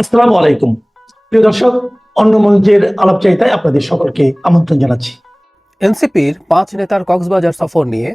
আসসালামু আলাইকুম। প্রিয় দর্শক, অন্য মঞ্চের আলাপচারিতায় আপনাদের সকলকে আমন্ত্রণ জানাচ্ছি। এনসিপির পাঁচ নেতার কক্সবাজার সফর নিয়ে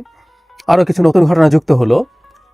আরও কিছু নতুন ঘটনা যুক্ত হলো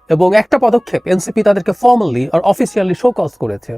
এবং একটা পদক্ষেপ এনসিপি তাদেরকে ফর্মালি আর অফিসিয়ালি শোকজ করেছে।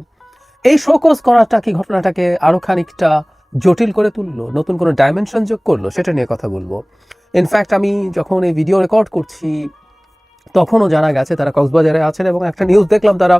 এই শোকজ করাটা কি ঘটনাটাকে আরও খানিকটা জটিল করে তুললো, নতুন কোনো ডাইমেনশন যোগ করল, সেটা নিয়ে কথা বলব। ইনফ্যাক্ট আমি যখন এই ভিডিও রেকর্ড করছি তখনও জানা গেছে তারা কক্সবাজারে আছেন এবং একটা নিউজ দেখলাম তারা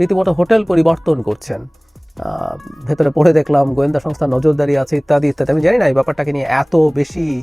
রীতিমতো হোটেল পরিবর্তন করছেন। ভেতরে পড়ে দেখলাম গোয়েন্দা সংস্থা নজরদারি আছে ইত্যাদি ইত্যাদি। আমি জানি না এই ব্যাপারটাকে নিয়ে এত বেশি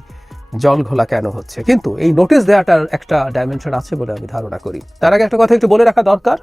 জল ঘোলা কেন হচ্ছে। কিন্তু এই নোটিশ দেওয়াটার একটা ডাইমেনশন আছে বলে আমি ধারণা করি। তার আগে একটা কথা একটু বলে রাখা দরকার।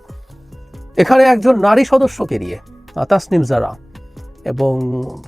এখানে একজন নারী সদস্যকে নিয়ে তাসনিম জারা এবং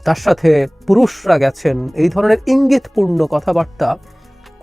তার সাথে পুরুষরা গেছেন। এই ধরনের ইঙ্গিতপূর্ণ কথাবার্তা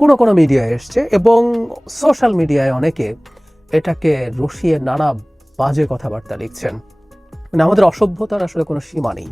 কোনো কোনো মিডিয়ায় এসছে এবং সোশ্যাল মিডিয়ায় অনেকে এটাকে রসিয়ে নানা বাজে কথাবার্তা লিখছেন। মানে আমাদের অসভ্যতার আসলে কোনো সীমা নেই।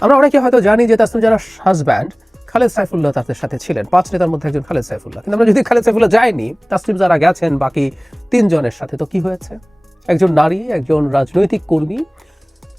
আমরা অনেকে হয়তো জানি যে তাসনিম যারা হাজব্যান্ড খালেদ সাইফুল্লাহ তাদের সাথে ছিলেন, পাঁচ নেতার মধ্যে একজন খালেদ সাইফুল্লাহ। কিন্তু আমরা যদি খালেদ সাইফুল্লাহ যায়নি তাসনিম যারা গেছেন, বাকি তিনজনের সাথে, তো কি হয়েছে? একজন নারী, একজন রাজনৈতিক কর্মী,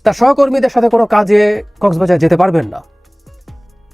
তার সহকর্মীদের সাথে কোনো কাজে কক্সবাজার যেতে পারবেন না।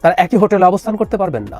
তারা একই হোটেলে অবস্থান করতে পারবেন না।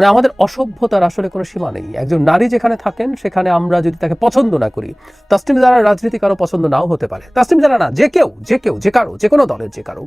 মানে আমাদের অসভ্যতার আসলে কোনো সীমা নেই। একজন নারী যেখানে থাকেন, সেখানে আমরা যদি তাকে পছন্দ না করি, তাসলিম যারা রাজনীতি কারও পছন্দ নাও হতে পারে। তাসলিম যারা না, যে কেউ যে কেউ, যে কারও, যে কোনো দলের যে কারও।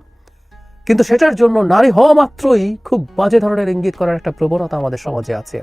কিন্তু সেটার জন্য নারী হওয়া মাত্রই খুব বাজে ধরনের ইঙ্গিত করার একটা প্রবণতা আমাদের সমাজে আছে।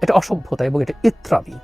এটা অসভ্যতা এবং এটা ইত্রামি।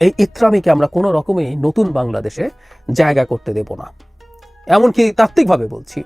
এই ইত্রামিকে আমরা কোনো রকমেই নতুন বাংলাদেশে জায়গা করতে দেব না। এমনকি তাত্ত্বিকভাবে বলছি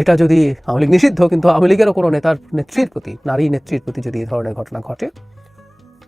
এটা যদি আওয়ামী লীগ নিষিদ্ধ, কিন্তু আওয়ামী লীগেরও কোনো নেতার নেত্রীর প্রতি, নারী নেত্রীর প্রতি যদি এই ধরনের ঘটনা ঘটে,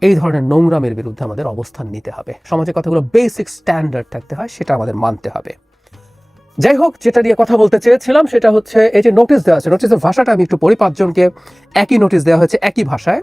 এই ধরনের নোংরামের বিরুদ্ধে আমাদের অবস্থান নিতে হবে। সমাজে কথাগুলো বেসিক স্ট্যান্ডার্ড থাকতে হয়, সেটা আমাদের মানতে হবে। যাই হোক, যেটা নিয়ে কথা বলতে চেয়েছিলাম, সেটা হচ্ছে এই যে নোটিশ দেওয়া আছে নোটিশের ভাষাটা আমি একটু পড়ি পাঁচজনকে একই নোটিশ দেওয়া হয়েছে একই ভাষায়।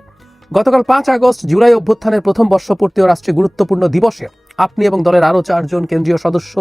গতকাল পাঁচ আগস্ট জুলাই অভ্যুত্থানের প্রথম বর্ষপূর্তি ও রাষ্ট্রীয় গুরুত্বপূর্ণ দিবসে আপনি এবং দলের আরও চারজন কেন্দ্রীয় সদস্য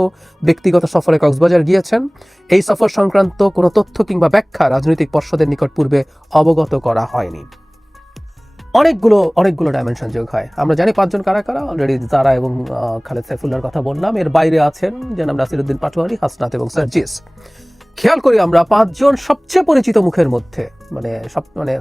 ব্যক্তিগত সফরে কক্সবাজার গিয়েছেন। এই সফর সংক্রান্ত কোনো তথ্য কিংবা ব্যাখ্যা রাজনৈতিক পর্ষদের নিকট পূর্বে অবগত করা হয়নি। অনেকগুলো অনেকগুলো ডাইমেনশন যোগ হয়। আমরা জানি পাঁচজন কারা কারা অলরেডি যারা এবং খালেদ সাইফুল্লাহর কথা বললাম। এর বাইরে আছেন যেন নাসিরুদ্দিন পাটোয়ারি, হাসনাত এবং সার্জিস। খেয়াল করি আমরা পাঁচজন সবচেয়ে পরিচিত মুখের মধ্যে মানে সব মানে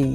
এই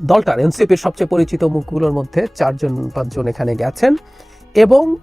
দলটার, এনসিপির সবচেয়ে পরিচিত মুখগুলোর মধ্যে চারজন, পাঁচজন এখানে গেছেন এবং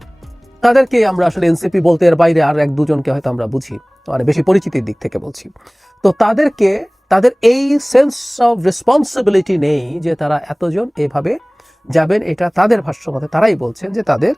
তাদেরকে আমরা আসলে এনসিপি বলতে এর বাইরে আর এক, দুজনকে হয়তো আমরা বুঝি মানে বেশি পরিচিতির দিক থেকে বলছি। তো তাদেরকে, তাদের এই সেন্স অফ রেসপন্সিবিলিটি নেই যে তারা এতজন এভাবে যাবেন, এটা তাদের ভাষ্য মতে তারাই বলছেন যে তাদের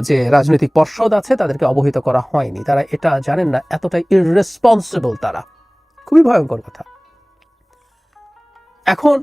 যে রাজনৈতিক পর্ষদ আছে তাদেরকে অবহিত করা হয়নি। তারা এটা জানেন না, এতটাই ইররেসপন্সিবল তারা। খুবই ভয়ঙ্কর কথা। এখন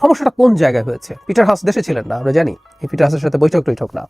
সমস্যাটা কোন জায়গায় হয়েছে? পিটার হাস দেশে ছিলেন না, আমরা জানি। এই পিটার হাসের সাথে বৈঠক টৈঠক না।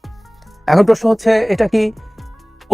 এখন প্রশ্ন হচ্ছে, এটা কি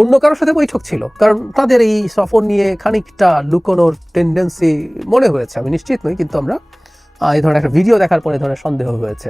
অন্য কারোর সাথে বৈঠক ছিল? কারণ তাদের এই সফর নিয়ে খানিকটা লুকোনোর টেন্ডেন্সি মনে হয়েছে। আমি নিশ্চিত নই, কিন্তু আমরা এই ধরনের একটা ভিডিও দেখার পরে ধরনের সন্দেহ হয়েছে।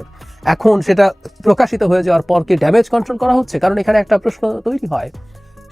এখন সেটা প্রকাশিত হয়ে যাওয়ার পর কি ড্যামেজ কন্ট্রোল করা হচ্ছে? কারণ এখানে একটা প্রশ্ন তৈরি হয়।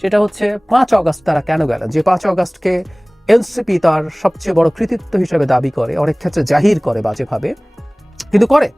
সেটা হচ্ছে, পাঁচ অগস্ট তারা কেন গেলেন? যে পাঁচ অগস্টকে এনসিপি তার সবচেয়ে বড় কৃতিত্ব হিসেবে দাবি করে, অনেক ক্ষেত্রে জাহির করে বাজেভাবে, কিন্তু করে।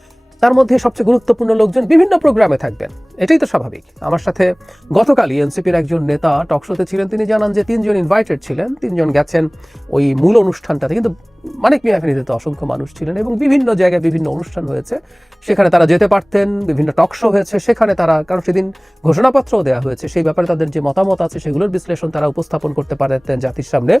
তার মধ্যে সবচেয়ে গুরুত্বপূর্ণ লোকজন বিভিন্ন প্রোগ্রামে থাকবেন। এটাই তো স্বাভাবিক। আমার সাথে গতকালই এনসিপির একজন নেতা টকশোতে ছিলেন। তিনি জানান যে তিনজন ইনভাইটেড ছিলেন, তিনজন গেছেন ওই মূল অনুষ্ঠানটাতে। কিন্তু মানিক মিয়াফিনিতে তো অসংখ্য মানুষ ছিলেন এবং বিভিন্ন জায়গায় বিভিন্ন অনুষ্ঠান হয়েছে। সেখানে তারা যেতে পারতেন, বিভিন্ন টকশো হয়েছে, সেখানে তারা, কারণ সেদিন ঘোষণাপত্রও দেওয়া হয়েছে। সেই ব্যাপারে তাদের যে মতামত আছে সেগুলোর বিশ্লেষণ তারা উপস্থাপন করতে পারতেন জাতির সামনে।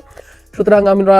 সুতরাং আমরা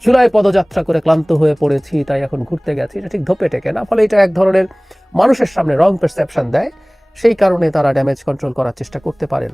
চূড়ায় পদযাত্রা করে ক্লান্ত হয়ে পড়েছি, তাই এখন ঘুরতে গেছি, এটা ঠিক ধোপে টেকে না। ফলে এটা এক ধরনের মানুষের সামনে রং পারসেপশন দেয়। সেই কারণে তারা ড্যামেজ কন্ট্রোল করার চেষ্টা করতে পারেন।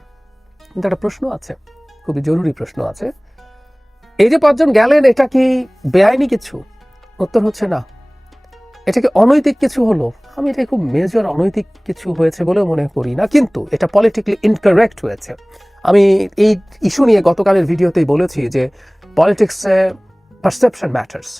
কিন্তু একটা প্রশ্ন আছে, খুবই জরুরি প্রশ্ন আছে। এই যে পাঁচজন গেলেন, এটা কি বেআইনি কিছু? উত্তর হচ্ছে না। এটা কি অনৈতিক কিছু হলো? আমি এটা খুব মেজর অনৈতিক কিছু হয়েছে বলেও মনে করি না, কিন্তু এটা পলিটিক্যালি ইনকারেক্ট হয়েছে। আমি এই ইস্যু নিয়ে গতকালের ভিডিওতেই বলেছি যে পলিটিক্সে পারসেপশন ম্যাটার্স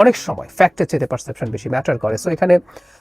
অনেক সময় ফ্যাক্টের চেয়ে পারসেপশন বেশি ম্যাটার করে। সো এখানে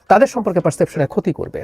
তাদের সম্পর্কে পারসেপশনের ক্ষতি করবে।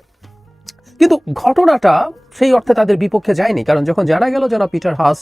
কিন্তু ঘটনাটা সেই অর্থে তাদের বিপক্ষে যায়নি, কারণ যখন জানা গেল যেন পিটার হাস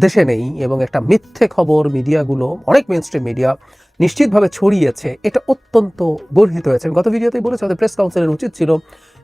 দেশে নেই এবং একটা মিথ্যে খবর মিডিয়াগুলো, অনেক মেন স্ট্রিম মিডিয়া নিশ্চিতভাবে ছড়িয়েছে। এটা অত্যন্ত গর্হিত হয়েছে। গত ভিডিওতেই বলেছি, আমাদের প্রেস কাউন্সিলের উচিত ছিল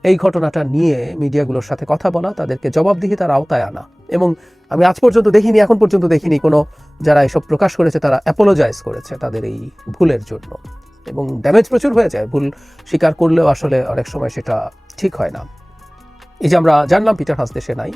এই ঘটনাটা নিয়ে মিডিয়াগুলোর সাথে কথা বলা, তাদেরকে জবাবদিহিতার আওতায় আনা। এবং আমি আজ পর্যন্ত দেখিনি, এখন পর্যন্ত দেখিনি কোনো যারা এসব প্রকাশ করেছে, তারা অ্যাপোলোজাইজ করেছে তাদের এই ভুলের জন্য। এবং ড্যামেজ প্রচুর হয়ে যায়। ভুল স্বীকার করলেও আসলে অনেক সময় সেটা ঠিক হয় না। এই যে আমরা জানলাম, পিটার হাস দেশে নাই।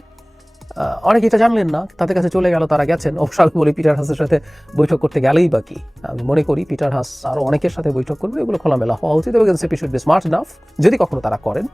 অনেকে এটা জানলেন না, তাদের কাছে চলে গেল, তারা গেছেন। অবশ্য বলি পিটার হাসের সাথে বৈঠক করতে গেলেই বা কি। আমি মনে করি পিটার হাস আরও অনেকের সাথে বৈঠক করবে, এগুলো খোলামেলা হওয়া উচিত এবং NCP should be smart enough যদি কখনো তারা করেন,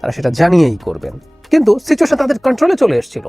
তারা সেটা জানিয়েই করবেন। কিন্তু সিচুয়েশন তাদের কন্ট্রোলে চলে এসেছিল।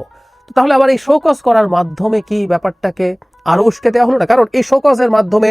তাহলে আবার এই শোকজ করার মাধ্যমে কি ব্যাপারটাকে আরও উস্কে দেওয়া হলো না? কারণ এই শোকজের মাধ্যমে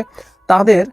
তাদের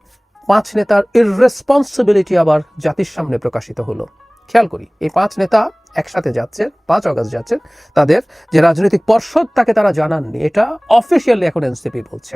পাঁচ নেতার ইররেসপন্সিবিলিটি আবার জাতির সামনে প্রকাশিত হলো। খেয়াল করি, এই পাঁচ নেতা একসাথে যাচ্ছেন, পাঁচ অগস্ট যাচ্ছেন, তাদের যে রাজনৈতিক পর্ষদ তাকে তারা জানাননি, এটা অফিসিয়ালি এখন এনসিপি বলছে।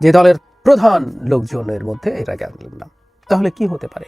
যে দলের প্রধান লোকজনের মধ্যে এটা জানলেন না। তাহলে কি হতে পারে?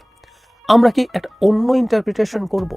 আমরা কি একটা অন্য ইন্টারপ্রিটেশন করব?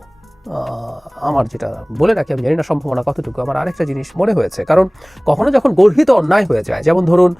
আমার যেটা বলে রাখি, আমি জানি না সম্ভাবনা কতটুকু, আমার আরেকটা জিনিস মনে হয়েছে। কারণ কখনো যখন গর্হিত অন্যায় হয়ে যায়, যেমন ধরুন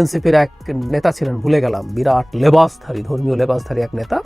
এনসিপির এক নেতা ছিলেন, ভুলে গেলাম, বিরাট লেবাসধারী, ধর্মীয় লেবাসধারী এক নেতা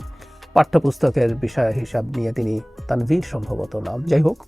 পাঠ্যপুস্তকের বিষয় হিসাব নিয়ে তিনি তানভীর সম্ভবত নাম। যাই হোক,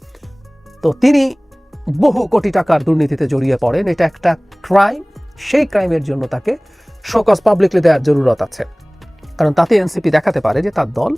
তো তিনি বহু কোটি টাকার দুর্নীতিতে জড়িয়ে পড়েন। এটা একটা ক্রাইম। সেই ক্রাইমের জন্য তাকে শোকজ পাবলিকলি দেওয়ার জরুরত আছে। কারণ তাতে এনসিপি দেখাতে পারে যে তার দল,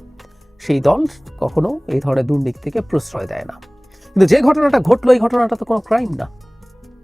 সেই দল কখনো এই ধরনের দুর্নীতিকে প্রশ্রয় দেয় না। কিন্তু যে ঘটনাটা ঘটলো, এই ঘটনাটা তো কোনো ক্রাইম না।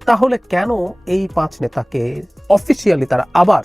তাহলে কেন এই পাঁচ নেতাকে অফিসিয়ালি তারা আবার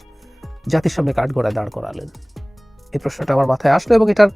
জাতির সামনে কাঠগড়ায় দাঁড় করালেন? এই প্রশ্নটা আমার মাথায় আসলো এবং এটার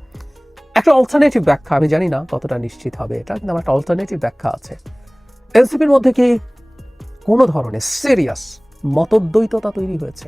একটা অল্টারনেটিভ ব্যাখ্যা, আমি জানি না কতটা নিশ্চিত হবে এটা, কিন্তু আমার একটা অল্টারনেটিভ ব্যাখ্যা আছে। এনসিপির মধ্যে কি কোনো ধরনের সিরিয়াস মতদ্বৈততা তৈরি হয়েছে?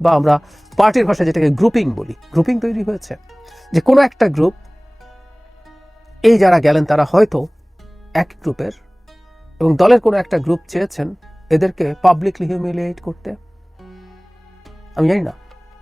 বা আমরা পার্টির ভাষায় যেটাকে গ্রুপিং বলি গ্রুপিং তৈরি হয়েছে? যে কোনো একটা গ্রুপ এই যারা গেলেন তারা হয়তো এক গ্রুপের এবং দলের কোনো একটা গ্রুপ চেয়েছেন এদেরকে পাবলিকলি হিউমিলিয়েট করতে। আমি জানি না।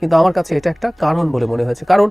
কিন্তু আমার কাছে এটা একটা কারণ বলে মনে হয়েছে। কারণ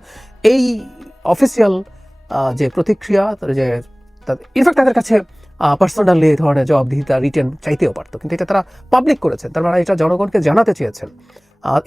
এই অফিসিয়াল যে প্রতিক্রিয়া যে ইনফ্যাক্ট তাদের কাছে পার্সোনালি এই ধরনের জবাবদিহিতা রিটেন চাইতেও পারতো। কিন্তু এটা তারা পাবলিক করেছেন। তার মানে এটা জনগণকে জানাতে চেয়েছেন।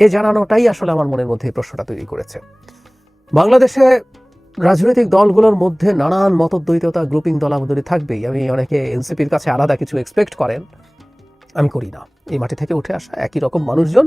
এই জানানোটাই আসলে আমার মনের মধ্যে এই প্রশ্নটা তৈরি করেছে। বাংলাদেশে রাজনৈতিক দলগুলোর মধ্যে নানান মতদ্বৈততা গ্রুপিং দলাবদলি থাকবেই। আমি অনেকে এনসিপির কাছে আলাদা কিছু এক্সপেক্ট করেন। আমি করি না। এই মাটি থেকে উঠে আসা একই রকম মানুষজন,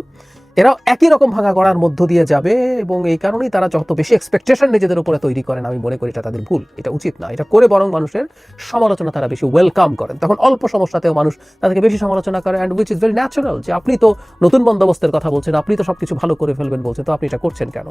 এরাও একই রকম ভাঙা গড়ার মধ্য দিয়ে যাবে এবং এই কারণেই তারা যত বেশি এক্সপেকটেশন নিজেদের উপরে তৈরি করেন, আমি মনে করি এটা তাদের ভুল, এটা উচিত না। এটা করে বরং মানুষের সমালোচনা তারা বেশি ওয়েলকাম করেন। তখন অল্প সমস্যাতেও মানুষ তাদেরকে বেশি সমালোচনা করে and which is very natural যে আপনি তো নতুন বন্দোবস্তের কথা বলছেন, আপনি তো সবকিছু ভালো করে ফেলবেন বলছেন, তো আপনি এটা করছেন কেন?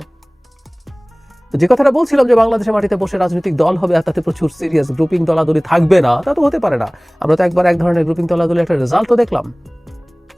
তো যে কথাটা বলছিলাম যে বাংলাদেশের মাটিতে বসে রাজনৈতিক দল হবে আর তাতে প্রচুর সিরিয়াস গ্রুপিং দলাদলি থাকবে না, তা তো হতে পারে না। আমরা তো একবার এক ধরনের গ্রুপিং দলাদলি একটা রেজাল্টও দেখলাম।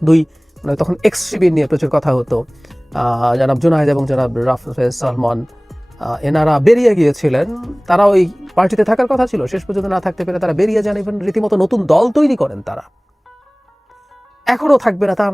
দুই মানে তখন এক্স নিয়ে প্রচুর কথা হতো। জনাব জুনাহেদ এবং জনাব রাফেজ সালমান এনারা বেরিয়ে গিয়েছিলেন। তারা ওই পার্টিতে থাকার কথা ছিল, শেষ পর্যন্ত না থাকতে পেরে তারা বেরিয়ে যান এবং রীতিমতো নতুন দল তৈরি করেন তারা। এখনও থাকবে না তা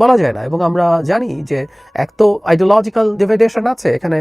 বলা যায় না, এবং আমরা জানি যে এক তো আইডিওলজিক্যাল ডিভাইডেশন আছে, এখানে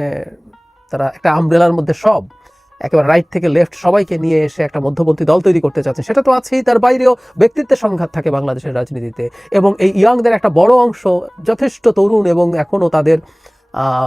তারা একটা আমব্রেলার মধ্যে সব, একেবারে রাইট থেকে লেফট সবাইকে নিয়ে এসে একটা মধ্যপন্থী দল তৈরি করতে চাচ্ছে। সেটা তো আছেই, তার বাইরেও ব্যক্তিত্বের সংঘাত থাকে বাংলাদেশের রাজনীতিতে। এবং এই ইয়াংদের একটা বড় অংশ যথেষ্ট তরুণ এবং এখনও তাদের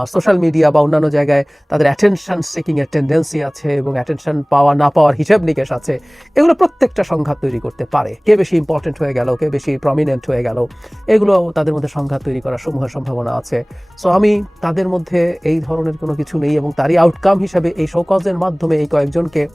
সোশ্যাল মিডিয়া বা অন্যান্য জায়গায় তাদের অ্যাটেনশন এর টেন্ডেন্সি আছে এবং অ্যাটেনশন পাওয়া না পাওয়ার হিসেব নিকেশ আছে। এগুলো প্রত্যেকটা সংঘাত তৈরি করতে পারে। কে বেশি ইম্পর্টেন্ট হয়ে গেল, কে বেশি প্রমিনেন্ট হয়ে গেল, এগুলো তাদের মধ্যে সংঘাত তৈরি করার সমূহের সম্ভাবনা আছে। সো আমি তাদের মধ্যে এই ধরনের কোনো কিছু নেই এবং তারই আউটকাম হিসাবে এই শোকজের মাধ্যমে এই কয়েকজনকে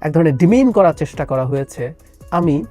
এক ধরনের ডিমিন করার চেষ্টা করা হয়েছে। আমি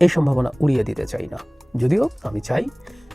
এই সম্ভাবনা উড়িয়ে দিতে চাই না। যদিও আমি চাই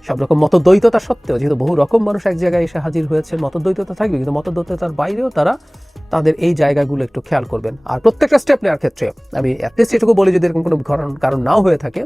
সব রকম মতদ্বৈততা সত্ত্বেও, যেহেতু বহু রকম মানুষ এক জায়গায় এসে হাজির হয়েছে, মতদ্বৈততা থাকবে, কিন্তু মতদ্বৈততার বাইরেও তারা তাদের এই জায়গাগুলো একটু খেয়াল করবেন। আর প্রত্যেকটা স্টেপ নেওয়ার ক্ষেত্রে, আমি অ্যাটলিস্ট এটুকু বলি, যদি এরকম কোনো কারণ কারণ নাও হয়ে থাকে,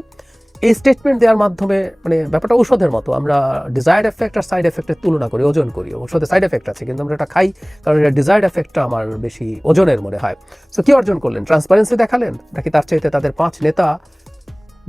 এই স্টেটমেন্ট দেওয়ার মাধ্যমে মানে ব্যাপারটা ঔষধের মতো, আমরা ডিজায়ার্ড এফেক্ট আর সাইড এফেক্টের তুলনা করি, ওজন করি। ওষুধে সাইড এফেক্ট আছে, কিন্তু আমরা এটা খাই, কারণ এটা ডিজায়ার্ড এফেক্টটা আমার বেশি ওজনের মনে হয়। সো কি অর্জন করলেন? ট্রান্সপারেন্সি দেখালেন? নাকি তার চাইতে তাদের পাঁচ নেতা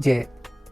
যে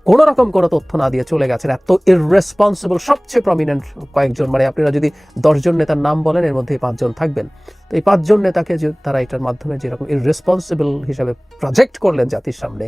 কোনো রকম কোনো তথ্য না দিয়ে চলে গেছেন। এত ইররেসপন্সিবল সবচেয়ে প্রমিনেন্ট কয়েকজন মানে আপনারা যদি দশজন নেতার নাম বলেন, এর মধ্যে পাঁচজন থাকবেন। তো এই পাঁচজন নেতাকে যে তারা এটার মাধ্যমে যেরকম ইররেসপন্সিবল হিসাবে প্রজেক্ট করলেন জাতির সামনে,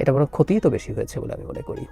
এটা কোনো ক্ষতিই তো বেশি হয়েছে বলে আমি মনে করি।